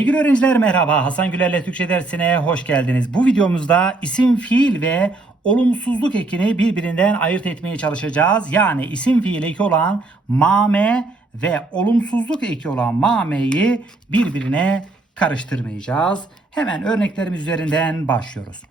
Sevgili öğrenciler merhaba. Hasan Güler'le Türkçe dersine hoş geldiniz. Bu videomuzda isim, fiil ve olumsuzluk ekini birbirinden ayırt etmeye çalışacağız. Yani isim fiil eki olan mame ve olumsuzluk eki olan mameyi birbirine karıştırmayacağız. Hemen örneklerimiz üzerinden başlıyoruz.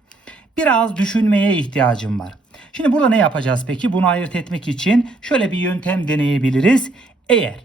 Biraz düşünmeye ihtiyacım var. Şimdi burada ne yapacağız peki? Bunu ayırt etmek için şöyle bir yöntem deneyebiliriz. Eğer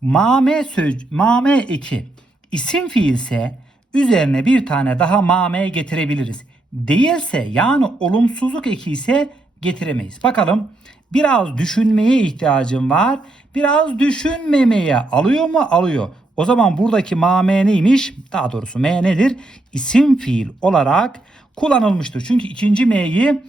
mame söz mame eki isim fiilse üzerine bir tane daha mame getirebiliriz. Değilse yani olumsuzluk eki ise getiremeyiz. Bakalım biraz düşünmeye ihtiyacım var. Biraz düşünmemeye alıyor mu? Alıyor. O zaman buradaki mame neymiş? Daha doğrusu m nedir? İsim fiil olarak kullanılmıştır. Çünkü ikinci m'yi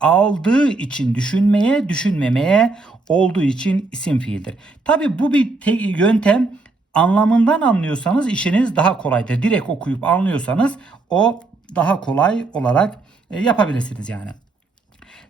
aldığı için düşünmeye, düşünmemeye olduğu için isim fiildir. Tabi bu bir te- yöntem anlamından anlıyorsanız işiniz daha kolaydır. Direkt okuyup anlıyorsanız o daha kolay olarak e, yapabilirsiniz yani.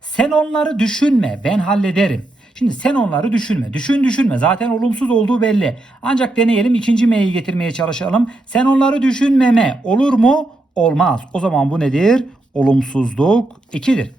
Sen onları düşünme ben hallederim. Şimdi sen onları düşünme. Düşün düşünme. Zaten olumsuz olduğu belli. Ancak deneyelim ikinci M'yi getirmeye çalışalım. Sen onları düşünmeme olur mu? Olmaz. O zaman bu nedir? Olumsuzluk 2'dir.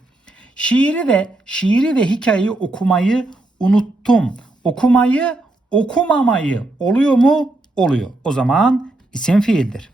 Şiiri ve şiiri ve hikayeyi okumayı unuttum. Okumayı, okumamayı oluyor mu? Oluyor. O zaman isim fiildir.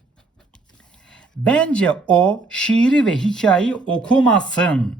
Bence o şiiri ve hikayeyi okumasın.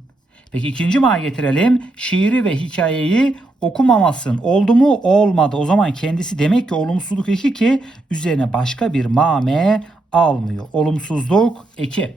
Peki ikinci ma getirelim. Şiiri ve hikayeyi okumamasın. Oldu mu? Olmadı. O zaman kendisi demek ki olumsuzluk eki ki üzerine başka bir mame almıyor. Olumsuzluk 2.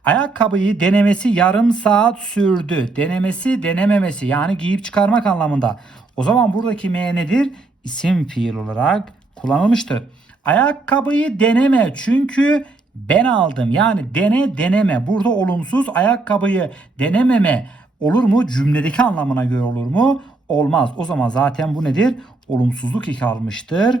Ayakkabıyı denemesi yarım saat sürdü. Denemesi denememesi yani giyip çıkarmak anlamında. O zaman buradaki m nedir? İsim fiil olarak kullanılmıştır. Ayakkabıyı deneme çünkü ben aldım. Yani dene deneme. Burada olumsuz ayakkabıyı denememe olur mu? Cümledeki anlamına göre olur mu? Olmaz. O zaman zaten bu nedir? Olumsuzluk eki almıştır.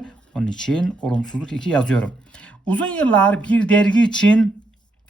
Onun için olumsuzluk eki yazıyorum. Uzun yıllar bir dergi için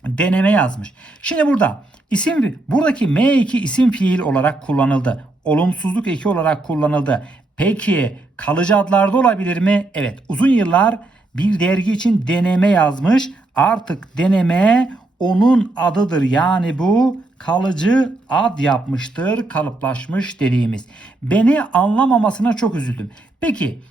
deneme yazmış. Şimdi burada isim buradaki M2 isim fiil olarak kullanıldı. Olumsuzluk eki olarak kullanıldı. Peki kalıcı adlarda olabilir mi? Evet. Uzun yıllar bir dergi için deneme yazmış. Artık deneme onun adıdır. Yani bu kalıcı ad yapmıştır, kalıplaşmış dediğimiz. Beni anlamamasına çok üzüldüm. Peki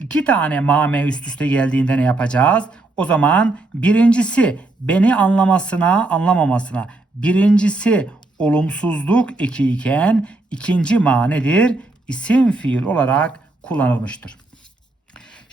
iki tane mame üst üste geldiğinde ne yapacağız? O zaman birincisi beni anlamasına, anlamamasına. Birincisi olumsuzluk eki iken ikinci ma nedir? İsim fiil olarak kullanılmıştır.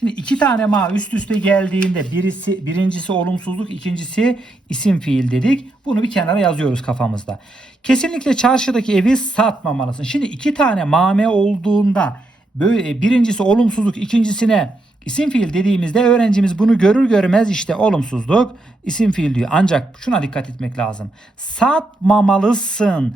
Şimdi iki tane ma üst üste geldiğinde birisi birincisi olumsuzluk, ikincisi isim fiil dedik. Bunu bir kenara yazıyoruz kafamızda. Kesinlikle çarşıdaki evi satmamalısın. Şimdi iki tane mame olduğunda böyle birincisi olumsuzluk, ikincisine isim fiil dediğimizde öğrencimiz bunu görür görmez işte olumsuzluk isim fiil diyor. Ancak şuna dikkat etmek lazım. Satmamalısın.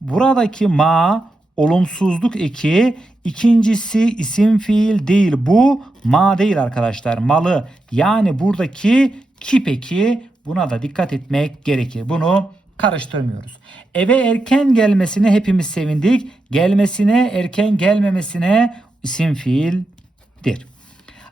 Buradaki ma olumsuzluk eki. İkincisi isim fiil değil. Bu ma değil arkadaşlar. Malı. Yani buradaki kip eki. Buna da dikkat etmek gerekir. Bunu karıştırmıyoruz. Eve erken gelmesine hepimiz sevindik. Gelmesine, erken gelmemesine isim fiildir.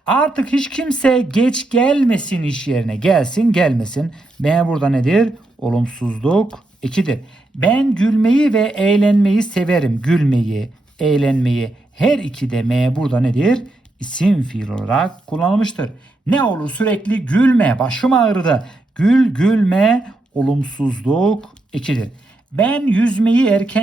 Artık hiç kimse geç gelmesin iş yerine. Gelsin gelmesin. B burada nedir? Olumsuzluk 2'dir. Ben gülmeyi ve eğlenmeyi severim. Gülmeyi, eğlenmeyi. Her iki de M burada nedir? İsim fiil olarak kullanılmıştır. Ne olur sürekli gülme. Başım ağrıdı. Gül, gülme. Olumsuzluk 2'dir. Ben yüzmeyi erken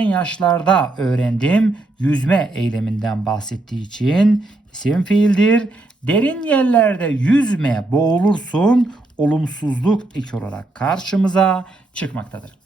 yaşlarda öğrendim. Yüzme eyleminden bahsettiği için isim fiildir. Derin yerlerde yüzme boğulursun olumsuzluk eki olarak karşımıza çıkmaktadır.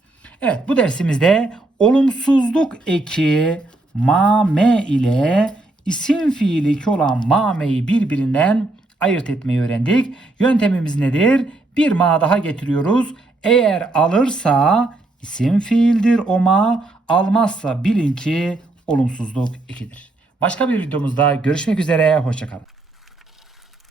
Evet bu dersimizde olumsuzluk eki mame ile isim fiili eki olan mameyi birbirinden ayırt etmeyi öğrendik. Yöntemimiz nedir? Bir ma daha getiriyoruz. Eğer alırsa isim fiildir o ma, almazsa bilin ki olumsuzluk ekidir. Başka bir videomuzda görüşmek üzere, hoşçakalın.